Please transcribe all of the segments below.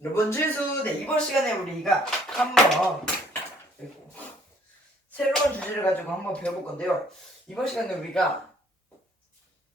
여러분 지수 네 이번 시간에 우리가 한번 새로운 주제를 가지고 한번 배워볼 건데요. 이번 시간에 우리가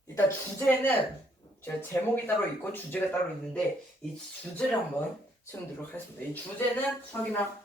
일단 주제는 제가 제목이 따로 있고 주제가 따로 있는데 이 주제를 한번 세우도록 하겠습니다. 이 주제는 수학이랑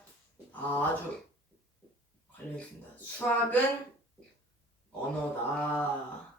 아주 관련 있습니다. 수학은 언어다.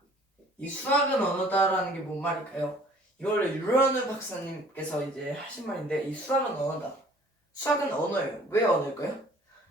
이 수학은 언어다라는 게 뭔 말일까요? 이거를 유런우 박사님께서 이제 하신 말인데 이 수학은 언어다. 수학은 언어예요. 왜 언어일까요?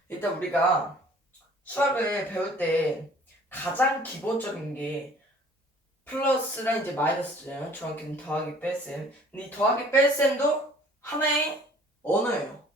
일단 우리가 수학을 배울 때 가장 기본적인 게 플러스랑 이제 마이너스잖아요. 정확히는 더하기 뺄셈. 근데 이 더하기 뺄셈도 하나의 언어예요.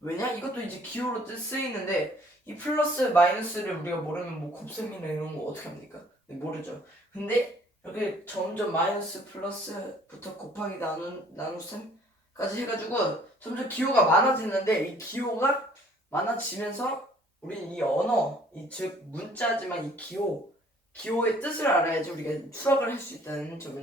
왜냐? 이것도 이제 기호로 뜻 쓰이는데 이 플러스 마이너스를 우리가 모르면 뭐 곱셈이나 이런 거 어떻게 합니까? 모르죠. 근데 이렇게 점점 마이너스 플러스부터 곱하기 나눈 나눗셈까지 해가지고 점점 기호가 많아지는데 이 기호가 많아지면서 우리 이 언어 이 즉 문자지만 이 기호 기호의 뜻을 알아야지 우리가 수학을 할 수 있다는 점을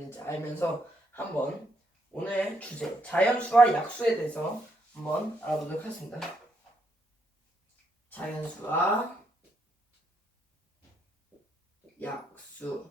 이제 알면서 한번 오늘 주제 자연수와 약수에 대해서 한번 알아보도록 하겠습니다. 자연수와 약수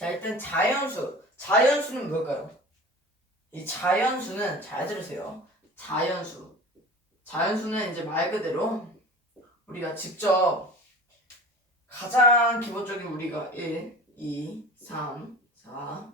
자 일단 자연수. 자연수는 뭘까요? 이 자연수는 잘 들으세요. 자연수. 자연수는 이제 말 그대로 우리가 직접 가장 기본적인 우리가 1, 2, 3, 4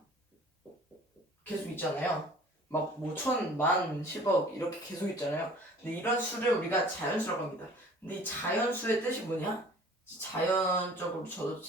계속 있잖아요. 막뭐 천, 만, 십억 이렇게 계속 있잖아요. 근데 이런 수를 우리가 자연수라고 합니다. 근데 이 자연수의 뜻이 뭐냐? 자연적으로 저도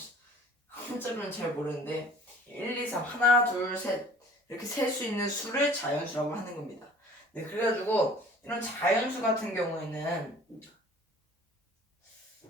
한자로는 잘 모르는데 1, 2, 3 하나 둘 셋 이렇게 셀 수 있는 수를 자연수라고 하는 겁니다. 네 그래가지고 이런 자연수 같은 경우에는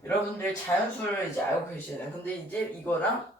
여러분들 자연수를 이제 알고 계시잖아요. 근데 이제 이거랑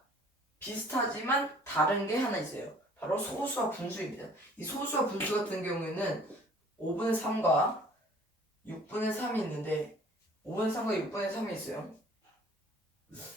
비슷하지만 다른 게 하나 있어요. 바로 소수와 분수입니다. 이 소수와 분수 같은 경우에는 5분의 3과 6분의 3이 있는데 5분의 3과 6분의 3이 있어요.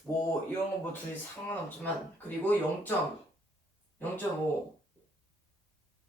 뭐 이런 거뭐 둘이 상관없지만 그리고 0. 0.5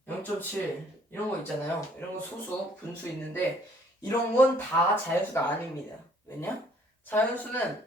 0.7 이런 거 있잖아요. 이런 거 소수 분수 있는데 이런 건 다 자연수가 아닙니다. 왜냐? 자연수는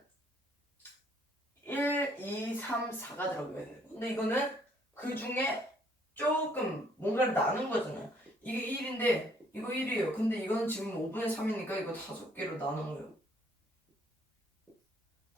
1, 2, 3, 4가 들어가야 돼요. 근데 이거는 그 중에 조금 뭔가를 나눈 거잖아요. 이게 1인데 이거 1이에요. 근데 이거는 지금 5분의 3이니까 이거 다섯 개로 나눈 거예요.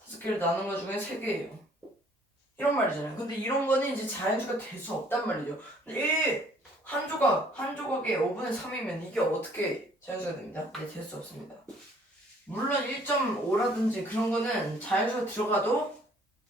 다섯 개를 나눈 것 중에 세 개예요. 이런 말이잖아요. 근데 이런 거는 이제 자연수가 될 수 없단 말이죠. 근데 이한 조각, 한 조각에 5분의 3이면 이게 어떻게 자연수가 됩니다? 네, 될 수 없습니다. 물론 1.5라든지 그런 거는 자연수가 들어가도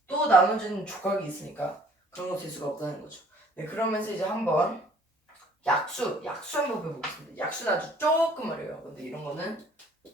또 나눠진 조각이 있으니까 그런 거 될 수가 없다는 거죠. 네, 그러면서 이제 한번 약수, 약수 한번 배워보겠습니다. 약수는 아주 조금 어려워요. 근데 이런 거는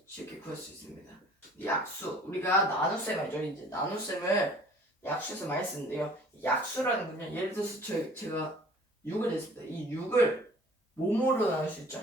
쉽게 구할 수 있습니다. 약수 우리가 나눗셈 알죠? 이제 나눗셈을 약수에서 많이 쓰는데요. 약수라는 건요. 예를 들어서 저, 제가 6을 냈습니다. 이 6을 몸으로 나눌 수 있죠?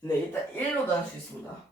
네, 일단 1로 나눌 수 있습니다.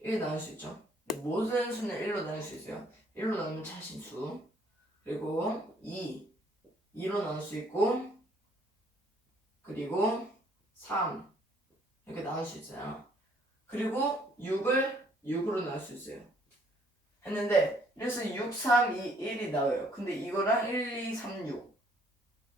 1 나눌 수 있죠? 네, 모든 수는 1로 나눌 수 있어요. 1로 나누면 자신수. 그리고 2, 2로 나눌 수 있고, 그리고 3 이렇게 나눌 수 있어요. 그리고 6을 6으로 나올 수 있어요. 했는데 그래서 6, 3, 2, 1이 나와요. 근데 이거랑 1, 2, 3, 6.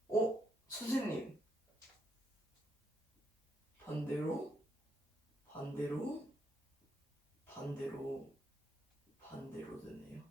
어? 선생님. 반대로 반대로 반대로 반대로 되네요.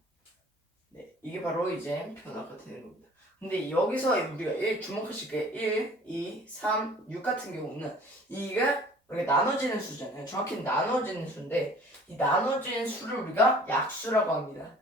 네, 이게 바로 이제 변화가 되는 겁니다. 근데 여기서 우리가 1 주목하실 게 1, 2, 3, 6 같은 경우는 이가 이렇게 나눠지는 수잖아요. 정확히 나눠지는 수인데 이 나눠진 수를 우리가 약수라고 합니다.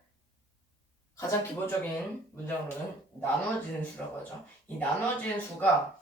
가장 기본적인 문장으로는 나눠지는 수라고 하죠. 이 나눠지는 수가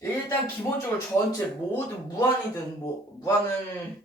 일단 기본적으로 전체 모든 무한이든 뭐 무한은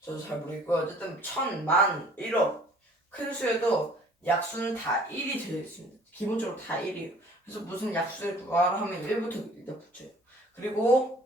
저도 잘 모르겠고 어쨌든 천, 만, 일억 큰 수에도 약수는 다 1이 되어 있습니다. 기본적으로 다 1이에요. 그래서 무슨 약수를 구하라 하면 1부터 일단 붙여요. 그리고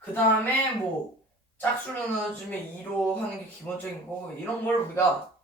그 다음에 뭐 짝수로 넣어주면 2로 하는 게 기본적인 거고 이런 걸 우리가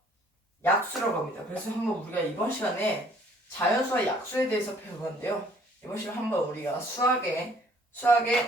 약수라고 합니다. 그래서 한번 우리가 이번 시간에 자연수와 약수에 대해서 배워봤는데요. 이번 시간 한번 우리가 수학의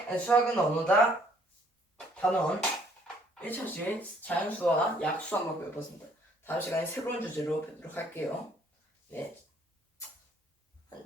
아니, 수학은 언어다 단원 1차시 자연수와 약수 한번 배워봤습니다. 다음 시간에 새로운 주제로 뵙도록 할게요. 네.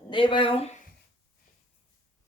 내일 봐요.